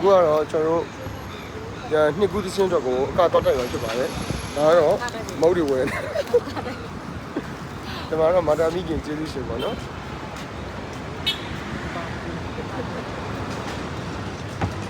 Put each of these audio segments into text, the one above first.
အခုကတော့ကျွန်တော်တို့ညာနှစ်ခုတစ်ချင်းတော့ကိုအကတောက်တိုက်ရဖြစ်ပါတယ်ဒါကတော့မုတ်တွေဝယ်နေဒီမှာတော့မာတာမီကင်ကျေးဇူးရှင်ပါနော်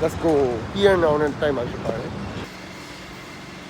Let's go ပြင်းအောင်နဲ့တိုက်မှာဖြစ်ပါတယ်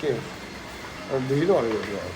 ကဲအဲလေးတော်လေးကိုပြော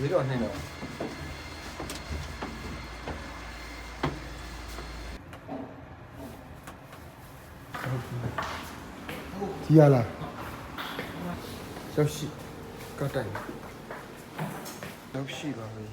လေးတော်နှင်းတော့ ဒီရလားရောက်ရှိကတိုင်ရောက်ရှိပါပြီ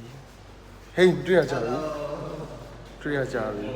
ဟေးတွေ့ရကြပြီတွေ့ရကြပြီ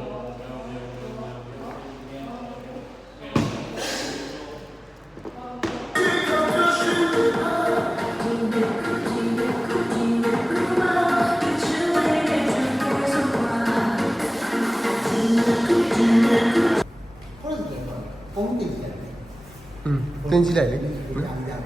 တင်းကြီးလိုက်လေ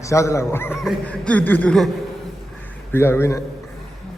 ရှားသလားပေါ့တူတူတူနဲ့ဝီယာဝေးနဲ့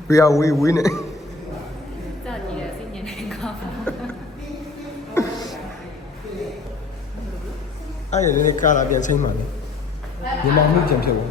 ဝီယာဝေးဝေးနဲ့ကြာကြီးရစင်းနေကောင်းအဲ့ရနေကားလာပြန်ချိန်ပါလေညီမမှုပြန်ဖြစ်လို့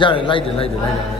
ရတယ်လိုက်တယ်လိုက်တယ်လိုက်တယ်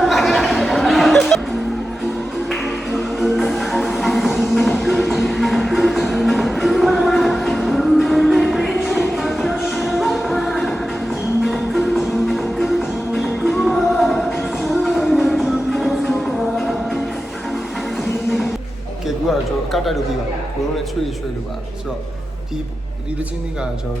တော့ကျွန်တော်ကတ်တိုက်လို့ပြီးပါကိုလုံးနဲ့ချွေးရွှေလို့ပါဆိုတော့ဒီဒီလချင်းလေးကကျွန်တော်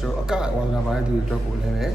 ကျွန်တော်အကဝါဒနာပါတဲ့သူတွေအတွက်ကိုလည်းပဲ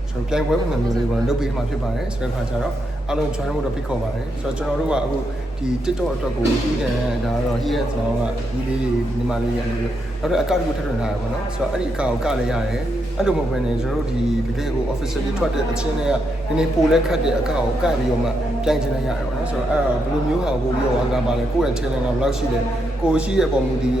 ကျွန်တော်ပြိုင်ပွဲပုံစံမျိုးလေးပေါ့လုပ်ပေးမှဖြစ်ပါတယ်ဆိုတဲ့ခါကျတော့အားလုံး join ဖို့တော့ဖိတ်ခေါ်ပါတယ်ဆိုတော့ကျွန်တော်တို့ကအခုဒီ TikTok အတွက်ကိုကြီးတယ်ဒါတော့ here ဆိုတော့ကဒီလေးတွေညီမလေးတွေအဲ့လိုနောက်တော့အကတစ်ခုထပ်ထွင်ထားရပါတော့ဆိုတော့အဲ့ဒီအကကိုကလည်းရတယ် အဲ့လိုမဟုတ်ဘဲနဲ့ကျွန်တော်တို့ဒီတကယ်ကို officially ထွက်တဲ့အချင်းတွေကနည်းနည်းပိုလဲခတ်တဲ့အကကိုကပြီးတော့မှပြိုင်ချင်လိုက်ရတယ်ပေါ့နော်ဆိုတော့အဲ့ဒါဘယ်လိုမျိုးဟာကိုပြီးတော့ဝါကပါလဲကိုယ့်ရဲ့ channel ကဘယ်လောက်ရှိလဲကိုရှိတဲ့ပုံမူတည်ပြီး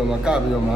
တော့မှကပြီးတော့မှ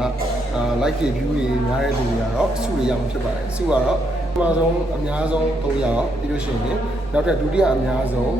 အာ like တွေ view တွေများတဲ့သူတွေကတော့စုတွေရမှာဖြစ်ပါတယ်စုကတော့ပထမဆုံးအများဆုံး300ပြီးလို့ရှိရင်နောက်ထပ်ဒုတိယအများဆုံး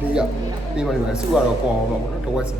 400ပြီးမှလည်းစုကတော့ကွာအောင်တော့ပေါ့နော်တစ်ဝက်စီ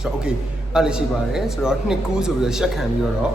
ဆိုတော့ okay အဲ့လေးရှိပါတယ်ဆိုတော့နှစ်ကူးဆိုပြီးတော့ရှက်ခံပြီးတော့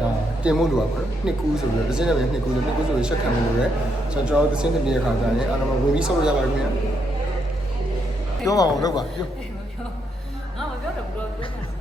ဒါတင်မှုလိုပါပေါ့နှစ်ကူးဆိုပြီးတော့တစ်စင်းနဲ့ပဲနှစ်ကူးလို့နှစ်ကူးဆိုပြီးရှက်ခံလို့ရတယ်ဆိုတော့ကျွန်တော်တစ်စင်းတစ်ပြေခါကြရင်အားလုံးဝင်ပြီးဆောက်လို့ရပါခင်ဗျာပြောပါဦးလုပ်ပါပြောငါမပြောတော့ဘူးတော့ပြောတာ